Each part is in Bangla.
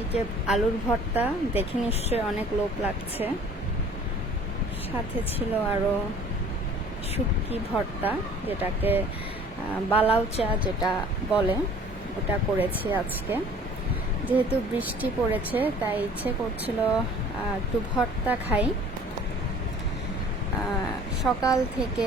এই যে আলুর ভর্তা দেখে নিশ্চয়ই অনেক লোভ লাগছে। সাথে ছিল আরও শুটকি ভর্তা যেটাকে আহ, বালাউ চা যেটা বলে ওটা করেছি আজকে। যেহেতু বৃষ্টি পড়েছে তাই ইচ্ছে করছিল একটু ভর্তা খাই। সকাল থেকে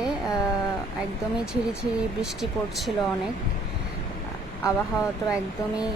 একদমই ঝিরিঝিরি বৃষ্টি পড়ছিল অনেক। আবহাওয়া তো একদমই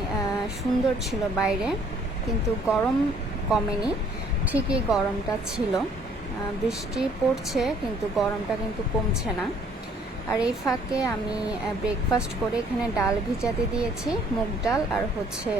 সুন্দর ছিল বাইরে, কিন্তু গরম কমেনি। ঠিকই গরমটা ছিল। বৃষ্টি পড়ছে, কিন্তু গরমটা কিন্তু কমছে না। আর এই ফাঁকে আমি ব্রেকফাস্ট করে এখানে ডাল ভিজাতে দিয়েছি, মুগ ডাল আর হচ্ছে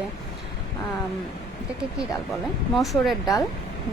এটাকে কী ডাল বলে? মসুরের ডাল।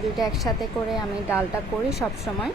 দুইটা একসাথে করে আমি ডালটা করি সব সময়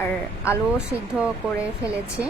আর আলুও সিদ্ধ করে ফেলেছি।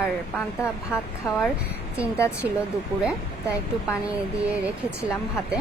আর পান্তা ভাত খাওয়ার চিন্তা ছিল দুপুরে, তাই একটু পানি দিয়ে রেখেছিলাম ভাতে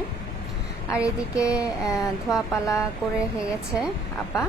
আর এদিকে ধোয়াপালা করে গেছে আপা,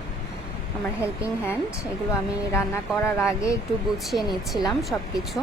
আমার হেল্পিং হ্যান্ড এগুলো আমি রান্না করার আগে একটু গুছিয়ে নিচ্ছিলাম সব কিছু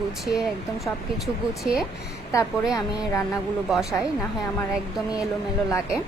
গুছিয়ে, একদম সব কিছু গুছিয়ে তারপরে আমি রান্নাগুলো বসাই, না হয় আমার একদমই এলোমেলো লাগে।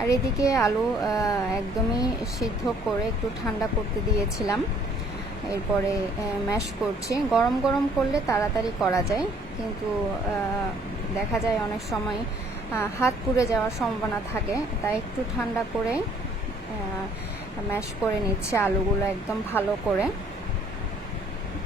আর এদিকে আলু একদমই সিদ্ধ করে একটু ঠান্ডা করতে দিয়েছিলাম। এরপরে ম্যাশ করছি। গরম গরম করলে তাড়াতাড়ি করা যায়, কিন্তু দেখা যায় অনেক সময় হাত পুড়ে যাওয়ার সম্ভাবনা থাকে, তাই একটু ঠান্ডা করে ম্যাশ করে নিচ্ছে আলুগুলো একদম ভালো করে।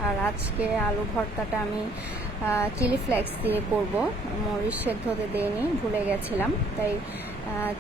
আর আজকে আলু ভর্তাটা আমি চিলি ফ্লেক্স দিয়ে করব। মরিচ সেদ্ধ হতে দিইনি, ভুলে গেছিলাম। তাই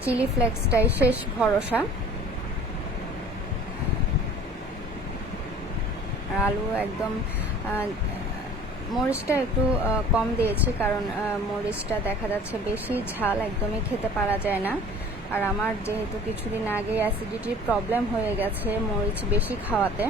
চিলি ফ্লেক্সটাই শেষ ভরসা। আর আলু একদম মরিচটা একটু কম দিয়েছি কারণ মরিচটা দেখা যাচ্ছে বেশি ঝাল একদমই খেতে পারা যায় না। আর আমার যেহেতু কিছুদিন আগে অ্যাসিডিটির প্রবলেম হয়ে গেছে মরিচ বেশি খাওয়াতে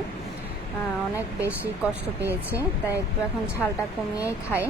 অনেক বেশি কষ্ট পেয়েছি, তাই একটু এখন ঝালটা কমিয়েই খাই।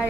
আর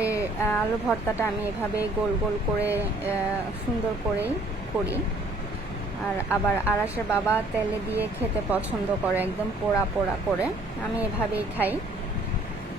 আলু ভর্তাটা আমি এভাবে গোল গোল করে সুন্দর করেই করি। আর আবার আরাসের বাবা তেলে দিয়ে খেতে পছন্দ করে, একদম পোড়া পোড়া করে। আমি এভাবেই খাই।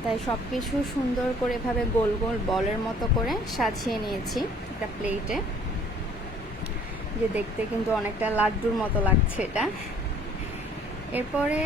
তাই সব কিছু সুন্দর করে এভাবে গোল গোল বলের মতো করে সাজিয়ে নিয়েছি একটা প্লেটে। যে দেখতে কিন্তু অনেকটা লাড্ডুর মতো লাগছে এটা। এরপরে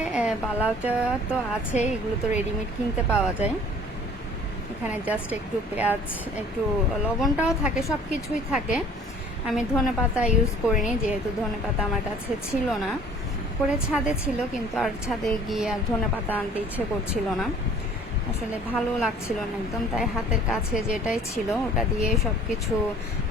বালাওটা তো আছে এগুলো তো রেডিমেড কিনতে পাওয়া যায়। এখানে জাস্ট একটু পেঁয়াজ, একটু লবণটাও থাকে সব কিছুই থাকে। আমি ধনে পাতা ইউজ করিনি, যেহেতু ধনে পাতা আমার কাছে ছিল না। করে ছাদে ছিল, কিন্তু আর ছাদে গিয়ে আর ধনে পাতা আনতে ইচ্ছে করছিল না। আসলে ভালো লাগছিল না একদম, তাই হাতের কাছে যেটাই ছিল ওটা দিয়ে সব কিছু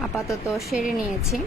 আপাতত সেরে নিয়েছি।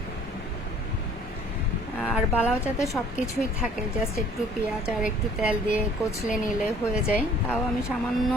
আর বালাওচাতে সব কিছুই থাকে। জাস্ট একটু পেঁয়াজ আর একটু তেল দিয়ে কচলে নিলে হয়ে যায়। তাও আমি সামান্য,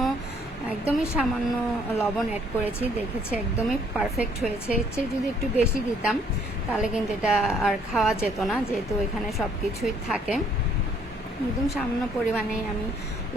একদমই সামান্য লবণ অ্যাড করেছি। দেখেছি একদমই পারফেক্ট হয়েছে। এর চেয়ে যদি একটু বেশি দিতাম, তাহলে কিন্তু এটা আর খাওয়া যেত না, যেহেতু এখানে সব কিছুই থাকে। একদম সামান্য পরিমাণেই আমি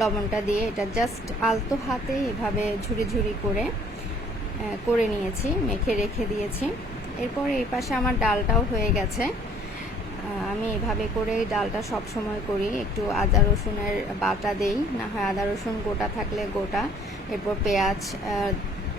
লবণটা দিয়ে এটা জাস্ট আলতো হাতে এভাবে ঝুড়ি ঝুড়ি করে করে নিয়েছি, মেখে রেখে দিয়েছি। এরপর এই পাশে আমার ডালটাও হয়ে গেছে। আমি এভাবে করে ডালটা সব সময় করি। একটু আদা, রসুনের বাটা দেই। না হয় আদা, রসুন গোটা থাকলে গোটা। এরপর পেঁয়াজ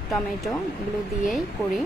টমেটো এগুলো দিয়েই করি।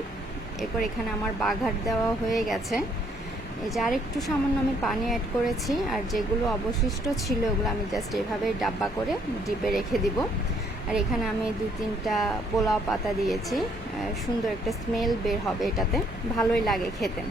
এরপর এখানে আমার বাঘাট দেওয়া হয়ে গেছে। এই যে আর একটু সামান্য আমি পানি অ্যাড করেছি। আর যেগুলো অবশিষ্ট ছিল ওগুলো আমি জাস্ট এভাবে ডাব্বা করে ডিপে রেখে দিব। আর এখানে আমি দু তিনটা পোলাও পাতা দিয়েছি। সুন্দর একটা স্মেল বের হবে এটাতে। ভালোই লাগে খেতে।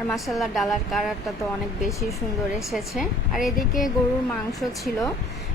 আর মাসাল্লাহ ডালার কালারটা তো অনেক বেশি সুন্দর এসেছে। আর এদিকে গরুর মাংস ছিল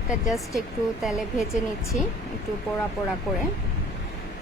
এটা জাস্ট একটু তেলে ভেজে নিচ্ছি, একটু পোড়া পোড়া করে।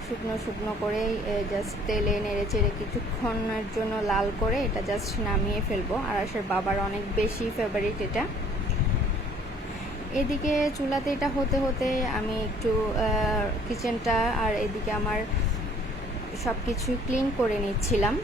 শুকনো শুকনো করে জাস্ট তেলে নেড়ে চেড়ে কিছুক্ষণের জন্য লাল করে এটা জাস্ট নামিয়ে ফেলব। আর আসার বাবার অনেক বেশি ফেভারিট এটা। এদিকে চুলাতে এটা হতে হতে আমি একটু কিচেনটা আর এদিকে আমার সব কিছু ক্লিন করে নিচ্ছিলাম।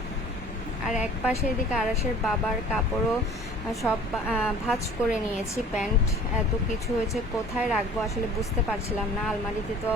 আর এক পাশে এদিকে আরাসের বাবার কাপড়ও সব ভাঁজ করে নিয়েছি, প্যান্ট, এত কিছু হয়েছে, কোথায় রাখব আসলে বুঝতে পারছিলাম না, আলমারিতে তো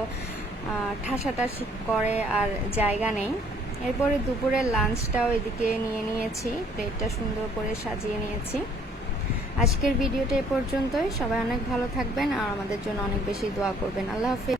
ঠাসাঠাসি করে আর জায়গা নেই। এরপরে দুপুরের লাঞ্চটাও এদিকে নিয়ে নিয়েছি, প্লেটটা সুন্দর করে সাজিয়ে নিয়েছি। আজকের ভিডিওটা এ পর্যন্তই, সবাই অনেক ভালো থাকবেন আর আমাদের জন্য অনেক বেশি দোয়া করবেন। আল্লাহ হাফিজ।